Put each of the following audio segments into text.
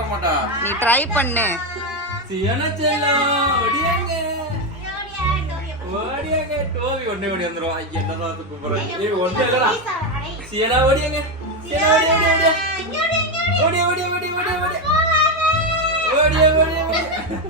வர மாட்டா நீ ட்ரை பண்ணு. டோவி ஒண்ணே ஓடி வந்துரும். ஐயா என்னதான் அது கூப்பிடுறேன் ஏய் ஒண்ணே இல்லடா. சியானா ஓடியாங்க. சியானா ஓடியா. ஓடியா ஓடியா ஓடியா ஓடியா ஓடியா. ஓடியா ஓடியா ஓடியா. ஓடியா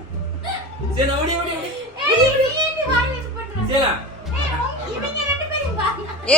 சியானா ஓடியா ஓடியா ஓடியா. சியானா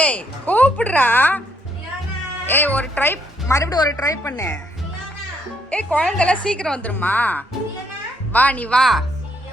ஏய் கூப்பிடுறா. ஏய் ஒரு ட்ரை மறுபடியும் ஒரு ட்ரை பண்ணு. ஏ குழந்தைலாம் சீக்கிரம் வந்துருமா வா நீ வா.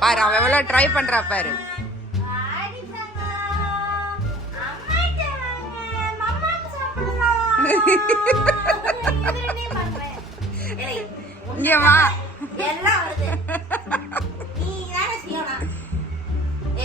பாரு அவன் எவ்வளோ ட்ரை பண்ணுறா பாரு. இங்க வா. எல்லாம் வருது நீ தானே சியோனா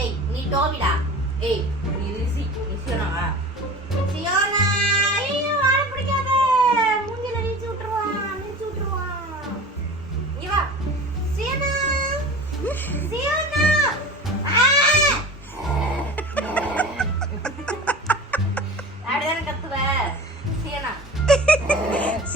ஏய் நீ டோபிடா. ஏய் நீ ரிசி நீ சியோனாவா சியோனா.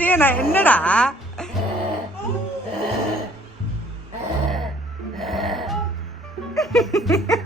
ஐயோ நான் என்னடா?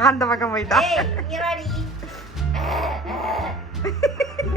அந்த பக்கம் போயிட்டா.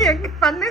எங்க பண்ணு?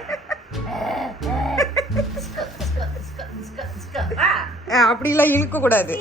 அப்படிலாம் இழுக்க கூடாது.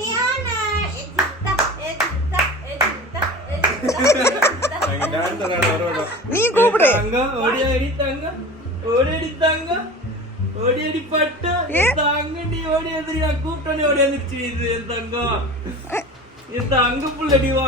நீ கூப்பிடு. தங்க ஓடி அடி தங்க ஓடி அடி தங்க ஓடி அடி பட்டு ஏ? தங்க நீ ஓடி எதிரி நான் கூப்பிட்டோன்னே ஓடி வந்துருச்சு இது என் தங்கம். என் தங்க புள்ளடி வா.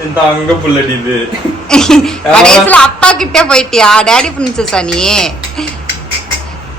என் தங்க புள்ளடி இது. கடைசியில அப்பா கிட்டே போயிட்டியா? டேடி பிரின்சஸா நீ?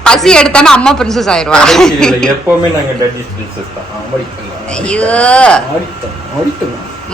பசி எடுத்தானே அம்மா பிரின்சஸ் ஆயிருவா? எப்பவுமே நாங்க டேடி பிரின்சஸ் தான். ஐயோ.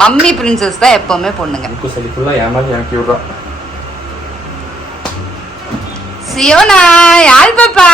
மம்மி பிரின்சஸ் தான் எப்பவுமே பொண்ணுங்க. சியோனா யாழ் பாப்பா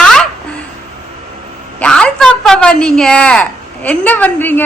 யாழ் பாப்பாவா நீங்க? என்ன பண்றீங்க?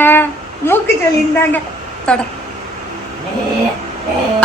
மூக்கு சொல்லி இருந்தாங்க தொட.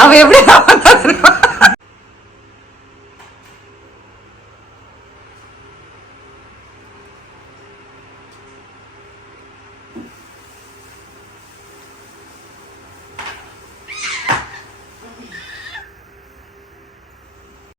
அவ எப்படி